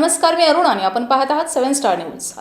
नमस्कार मी अरुण आणि आपण पाहत आहात सेव्हन स्टार न्यूज.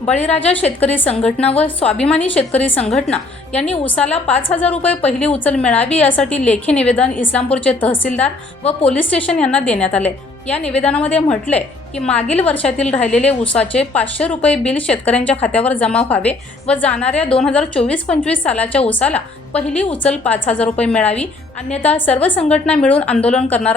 बळीराजा शेतकरी संघटना व स्वाभिमानी शेतकरी संघटना यांनी उसाला पाच हजार रुपये पहिली उचल मिळावी यासाठी लेखी निवेदन इस्लामपूरचे तहसीलदार व पोलीस स्टेशन यांना देण्यात आले. या निवेदनामध्ये म्हटलंय की मागील वर्षातील राहिलेले उसाचे पाचशे रुपये बिल शेतकऱ्यांच्या खात्यावर जमा व्हावे व जाणाऱ्या दोन हजार चोवीस पंचवीस सालाच्या उसाला पहिली उचल पाच हजार रुपये मिळावी अन्यथा सर्व संघटना मिळून आंदोलन करणार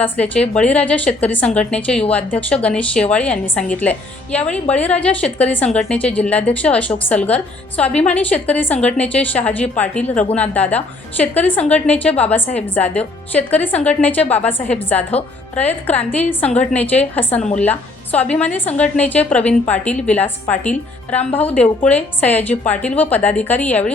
असल्याचे बळीराजा शेतकरी संघटनेचे युवा अध्यक्ष गणेश शेवाळे यांनी सांगितले. यावेळी बळीराजा शेतकरी संघटनेचे जिल्हाध्यक्ष अशोक सलगर स्वाभिमानी शेतकरी संघटनेचे शहाजी पाटील रघुनाथ दादा शेतकरी संघटनेचे बाबासाहेब जाधव शेतकरी संघटनेचे बाबासाहेब जाधव रयत क्रांती संघटनेचे हसन मुल्ला स्वाभिमानी संघटनेचे प्रवीण पाटील विलास पाटील रामभाऊ देवकुळे सयाजी पाटील व पदाधिकारी यावेळी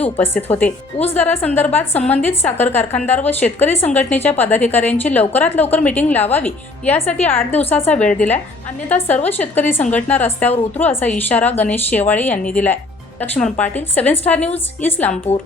उपस्थित होते. ऊस दरासंदर्भात संबंधित साखर कारखानदार व शेतकरी संघटनेच्या पदाधिकाऱ्यांची लवकरात लवकर मिटिंग लावावी यासाठी आठ दिवसाचा वेळ दिलाय. अन्यथा सर्व शेतकरी संघटना रस्त्यावर उतरू असा इशारा गणेश शेवाळे यांनी दिलाय. Laxman Patil seven star news Islampur.